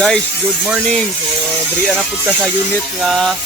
Guys, good morning. So, diri na punta sa unit nga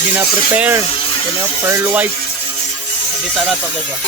gina-prepare. Kini pearl white. Kita na guys. ah.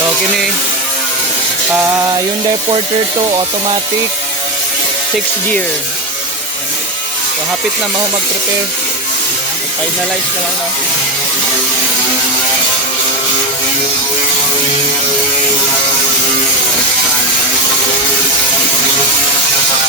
So, kini ah Hyundai Porter 2 automatic 6 gear. So, hapit na mo mag-prepare. Finalize na lang na.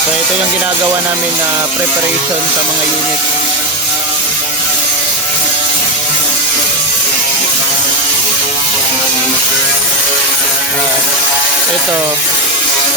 So ito yung ginagawa namin na preparation sa mga unit. Ito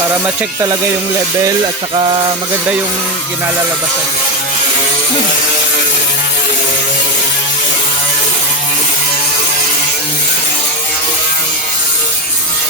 para ma-check talaga yung level at saka maganda yung kinalalabasan.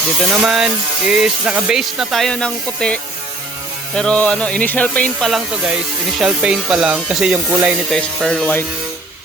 Dito naman is naka-base na tayo ng puti. Pero ano, initial paint pa lang to guys. Initial paint pa lang kasi yung kulay nito is pearl white.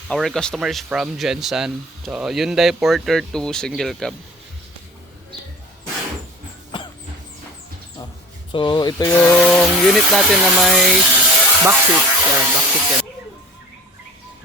Our customers from Jensen. So, Hyundai Porter 2 single cab. Ah, So, ito yung unit natin na may backseat. Yan, backseat yan.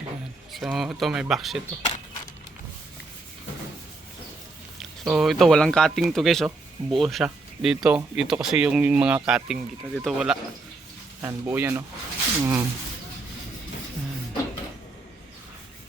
Ayan. So, ito may backseat to. So, ito walang cutting to guys, oh. Buo siya. Dito, dito kasi yung mga cutting dito. Dito wala. Yan, buo yan, oh. Mm.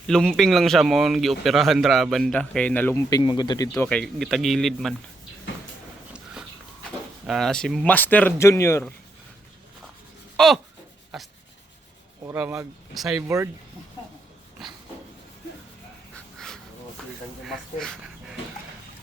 Lumping lang siya mo, gioperahan dra banda kay nalumping magud dito kay gitagilid man. Ah, si Master Junior. Oh! As Ora mag cyborg.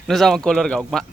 Ano sa mag color ka, ugma?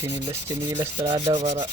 Chinilas, chinilas talaga para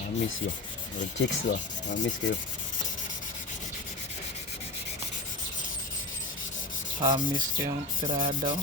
Ah, miss yo. Mga chicks yo. Ah, miss kayo. hamis yung tirada. oh.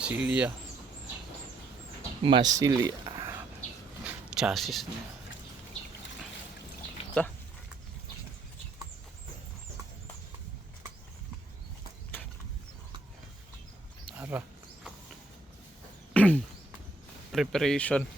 Silya. Masilya. Chassis niya. Ara. Preparation.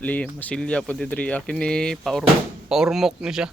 Li, masilya po didri akin ni paurmok. Paurmok ni siya.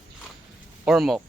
Ormok.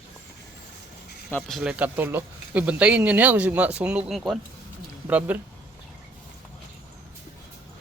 Tapos sila katulo. Uy, bantayin niyo niya kasi masunog ang kuan. Brother.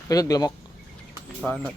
Pagkag lamok. Sana.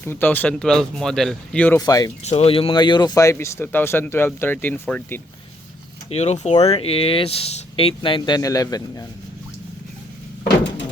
2012 model, Euro 5. So, yung mga Euro 5 is 2012, 13, 14. Euro 4 is 8, 9, 10, 11. Yan.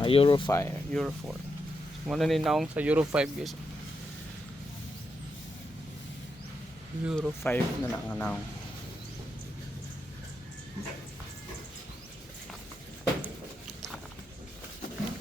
Euro 5, Euro 4. Muna ni naong sa Euro 5 guys. Euro 5 na lang naong.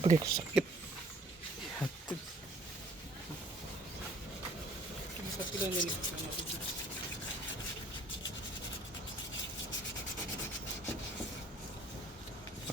Okay, sakit. Hatid.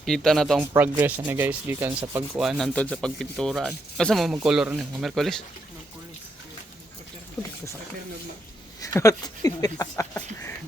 Makita na to ang progress ni guys gikan sa pagkuhan nantod sa pagpinturan. Asa mo mag-color ni Merkulis?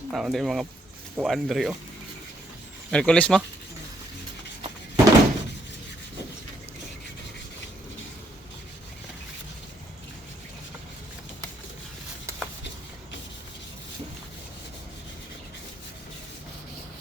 Ano na yung mga puan diri oh. Merkulis mo?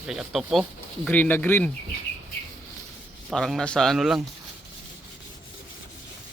Kaya to po, green na green. Parang nasa ano lang.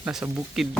Nasa bukid.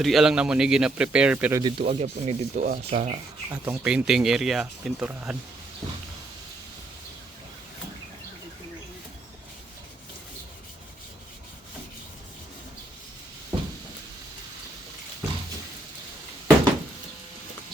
Tri lang namon ni gina-prepare pero dito agya po ni dito ah, sa atong painting area, pinturahan.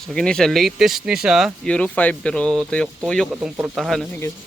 So kini siya latest ni siya Euro 5 pero tuyok-tuyok atong portahan ani guys.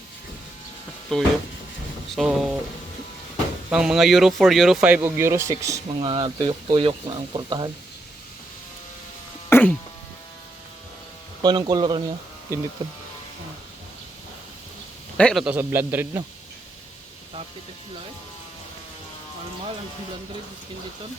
Tuyok. So pang mga Euro 4, Euro 5 ug Euro 6 mga tuyok-tuyok na ang portahan. Kung anong color niya? Pindit to. Dahil ra to sa blood red no. Kapit at sila eh. Mahal-mahal ang 200 skeleton.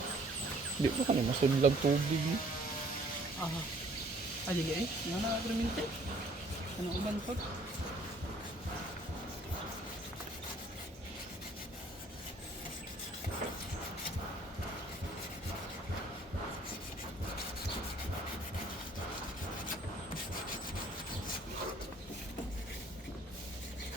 Di ba kami masudlag tubig? Aha. Ah, di eh. Ano na agremente? Ano uban po?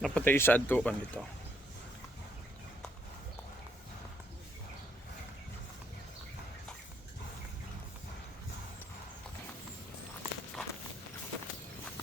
Napatay isa adto kan dito.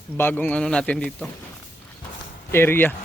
Bagong ano natin dito. Area.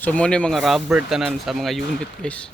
So muna yung mga rubber tanan sa mga unit guys.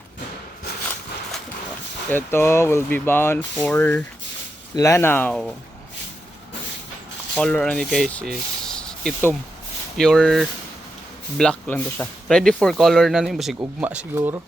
Ito will be bound for Lanao. Color ani guys is itom. Pure black lang to siya. Ready for color na ni basig ugma siguro.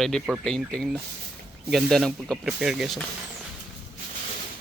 Ready for painting na. Ganda ng pagka-prepare guys. Oh.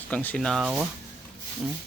Kang sinawa. Hmm.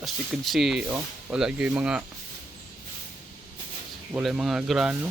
As you can see, oh, wala yung mga wala yung mga grano.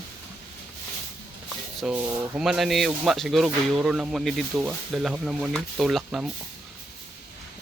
So, human na ni ugma siguro guyuro na mo ni dito ah. Dalahon na mo ni tulak na mo.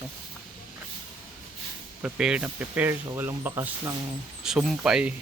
Oh. Prepare na prepare so walang bakas ng sumpay.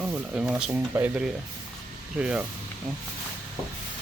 Oh, wala yung mga sumpay diri ah. Diri ah. Oh.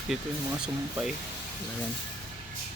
Dito yung mga sumpay. Ayan.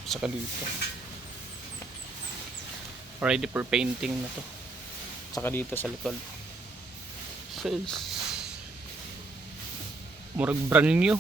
Saka dito. Ready for painting na to. Saka dito sa likod. Sus. Murag brand new.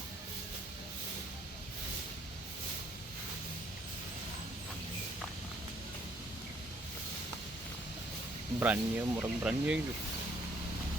Brand new, murag brand new.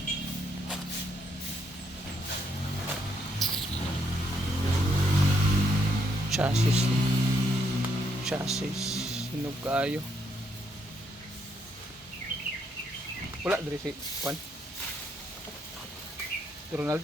Chassis. Chassis. Sinog kayo. Wala diri si. Si Ronald.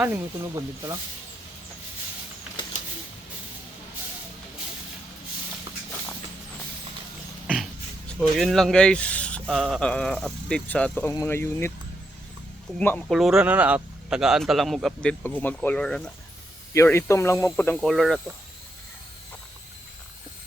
Ah, ni mo tunugon dito lang. So, yun lang guys. Ah, update sa ato ang mga unit. Ugma, makulura na na. at Tagaan ta lang mag-update pag mag-color na na. Pure itom lang mo po ang color na to.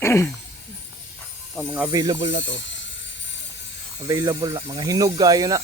ang mga available na to. Available na. Mga hinog kayo na.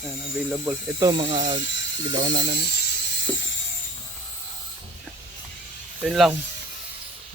Ayan, available. Ito mga gidaw na na. Yun lang.